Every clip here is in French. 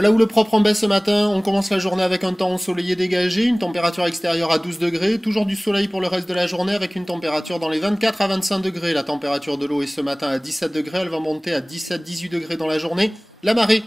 Là où le propre en baisse ce matin, on commence la journée avec un temps ensoleillé dégagé, une température extérieure à 12 degrés, toujours du soleil pour le reste de la journée avec une température dans les 24 à 25 degrés. La température de l'eau est ce matin à 17 degrés, elle va monter à 17-18 degrés dans la journée. La marée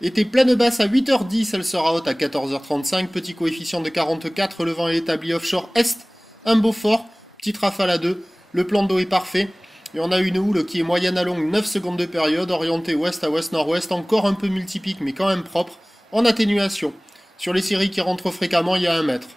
était pleine basse à 8h10, elle sera haute à 14h35, petit coefficient de 44, le vent est établi offshore est, un beau fort, petite rafale à 2, le plan d'eau est parfait, et on a une houle qui est moyenne à longue 9 secondes de période, orientée ouest à ouest-nord-ouest, encore un peu multipique mais quand même propre, en atténuation. Sur les séries qui rentrent fréquemment, il y a 1 mètre.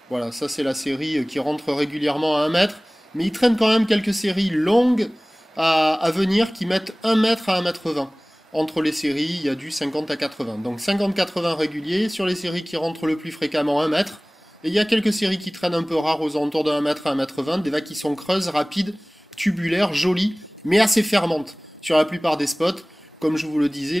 Voilà, ça c'est la série qui rentre régulièrement à 1 mètre, mais il traîne quand même quelques séries longues à, à venir qui mettent 1 mètre à 1 mètre 20 entre les séries, il y a du 50 à 80. Donc 50-80 réguliers, sur les séries qui rentrent le plus fréquemment 1 mètre. Et il y a quelques séries qui traînent un peu rares aux alentours de 1 mètre à 1 mètre 20, des vagues qui sont creuses, rapides, tubulaires, jolies, mais assez fermantes sur la plupart des spots. Comme je vous le disais,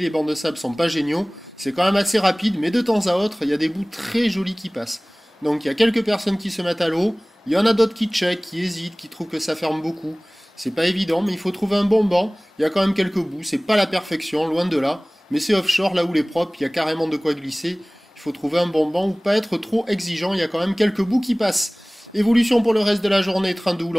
les bancs de sable sont pas géniaux, c'est quand même assez rapide, mais de temps à autre, il y a des bouts très jolis qui passent. Donc il y a quelques personnes qui se mettent à l'eau, il y en a d'autres qui checkent, qui hésitent, qui trouvent que ça ferme beaucoup. C'est pas évident, mais il faut trouver un bon banc. Il y a quand même quelques bouts, c'est pas la perfection, loin de là. Mais c'est offshore, là où les propres, il y a carrément de quoi glisser. Il faut trouver un bon banc ou pas être trop exigeant, il y a quand même quelques bouts qui passent. Évolution pour le reste de la journée, train de houle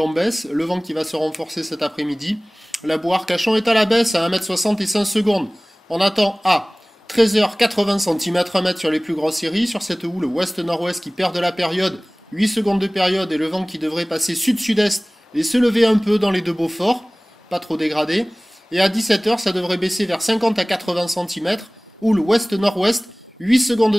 en baisse, le vent qui va se renforcer cet après-midi. La boire cachon est à la baisse à 1m65 secondes. On attend à 13h 80 cm 1 m sur les plus grosses séries. Sur cette houle ouest-nord-ouest qui perd de la période, 8 secondes de période et le vent qui devrait passer sud-sud-est et se lever un peu dans les deux Beaufort, pas trop dégradé. Et à 17h, ça devrait baisser vers 50 à 80 cm, ou le ouest-nord-ouest, 8 secondes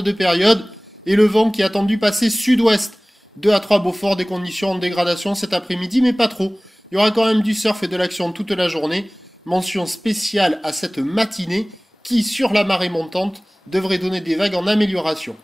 de période, et le vent qui a tendu passer sud-ouest. 2 à 3 Beaufort, des conditions en dégradation cet après-midi, mais pas trop. Il y aura quand même du surf et de l'action toute la journée. Mention spéciale à cette matinée qui, sur la marée montante, devrait donner des vagues en amélioration.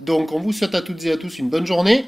Donc on vous souhaite à toutes et à tous une bonne journée.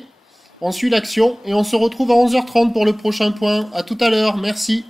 On suit l'action et on se retrouve à 11h30 pour le prochain point. A tout à l'heure, merci.